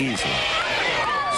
easily.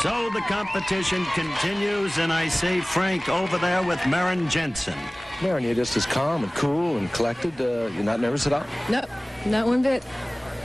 So the competition continues, and I see Frank over there with Maren Jensen. Maren, you're just as calm and cool and collected. Uh, you're not nervous at all? No, not one bit.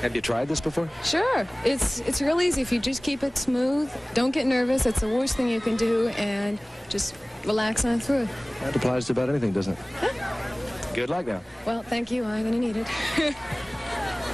Have you tried this before? Sure. It's it's real easy if you just keep it smooth. Don't get nervous. It's the worst thing you can do, and just relax on through. That applies to about anything, doesn't it? Huh? Good luck now. Well, thank you. I'm going to need it.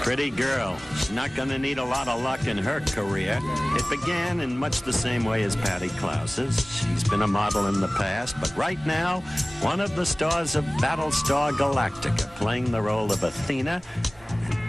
Pretty girl. She's not going to need a lot of luck in her career. It began in much the same way as Patty Klous's. She's been a model in the past, but right now, one of the stars of Battlestar Galactica, playing the role of Athena.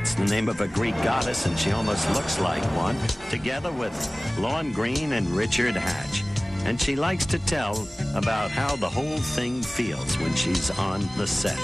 It's the name of a Greek goddess, and she almost looks like one, together with Lorne Greene and Richard Hatch. And she likes to tell about how the whole thing feels when she's on the set.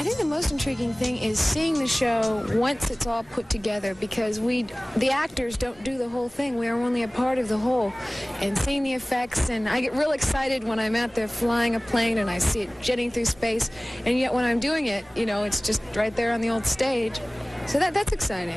I think the most intriguing thing is seeing the show once it's all put together because we, the actors, don't do the whole thing. We are only a part of the whole. And seeing the effects, and I get real excited when I'm out there flying a plane and I see it jetting through space. And yet when I'm doing it, you know, it's just right there on the old stage. So that, that's exciting.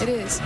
It is.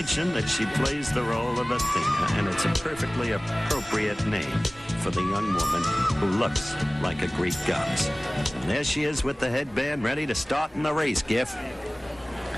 I mentioned that she plays the role of Athena, and it's a perfectly appropriate name for the young woman who looks like a Greek goddess. And there she is with the headband ready to start in the race, Giff.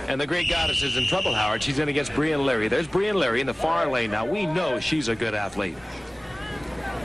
And the Greek goddess is in trouble, Howard. She's in against Brianne Leary. There's Brianne Leary in the far lane. Now, we know she's a good athlete.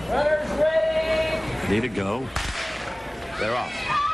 Runners ready. Ready to go. They're off.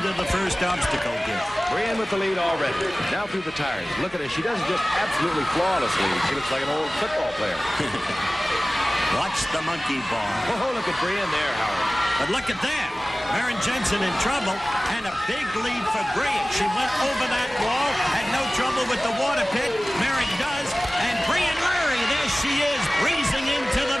Under the first obstacle, Giff. Brianne with the lead already. Now through the tires. Look at her. She does it just absolutely flawlessly. She looks like an old football player. Watch the monkey ball. Oh, oh look at Brianne there, Howard. But look at that. Maren Jensen in trouble, and a big lead for Brianne. She went over that wall, had no trouble with the water pit. Maren does, and Brianne Leary, there she is, breezing into the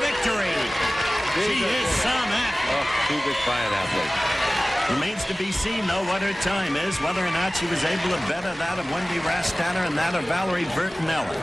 victory. She is uh, some athlete. Oh, she's a fine athlete. Remains to be seen, though, what her time is, whether or not she was able to better that of Wendy Rastatter and that of Valerie Bertinelli.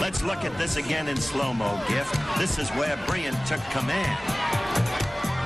Let's look at this again in slow-mo, Giff. This is where Brianne took command.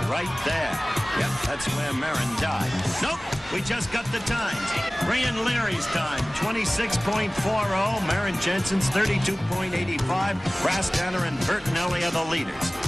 Right there. Yep, that's where Maren died. Nope, we just got the times. Brianne Leary's time, 26.40. Maren Jensen's 32.85. Rastatter and Bertinelli are the leaders.